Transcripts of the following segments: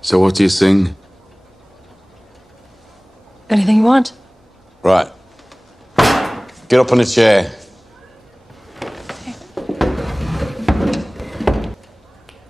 So what do you sing? Anything you want. Right. Get up on a chair.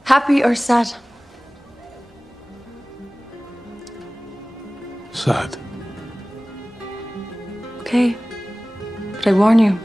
Happy or sad? Sad. Okay. But I warn you,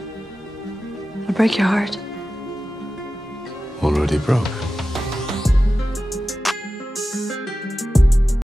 I'll break your heart. Already broke.